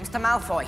Mr. Malfoy.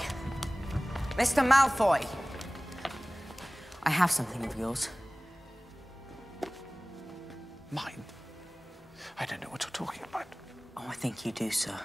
Mr. Malfoy. I have something of yours. Mine? I don't know what you're talking about. Oh, I think you do, sir.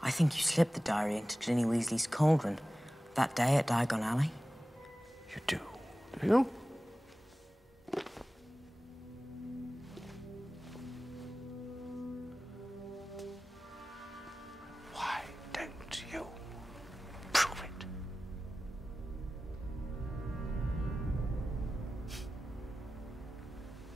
I think you slipped the diary into Ginny Weasley's cauldron that day at Diagon Alley. You do, do you?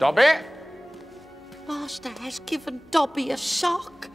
Dobby? Master has given Dobby a sock.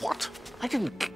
What? I didn't.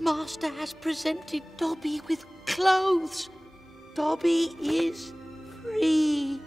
Master has presented Dobby with clothes. Dobby is free.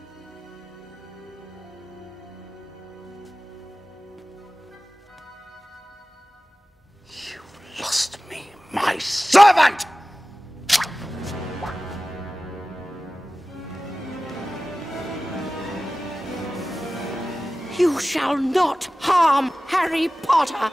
You shall not harm Harry Potter.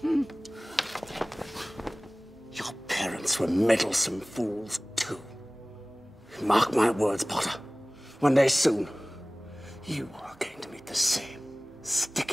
Hmm. Your parents were meddlesome fools, too. Mark my words, Potter. One day soon, you are going to meet the same sticky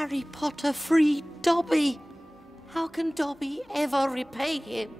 Harry Potter freed Dobby. How can Dobby ever repay him?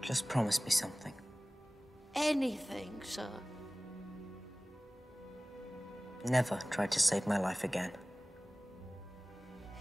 Just promise me something. Anything, sir. Never try to save my life again.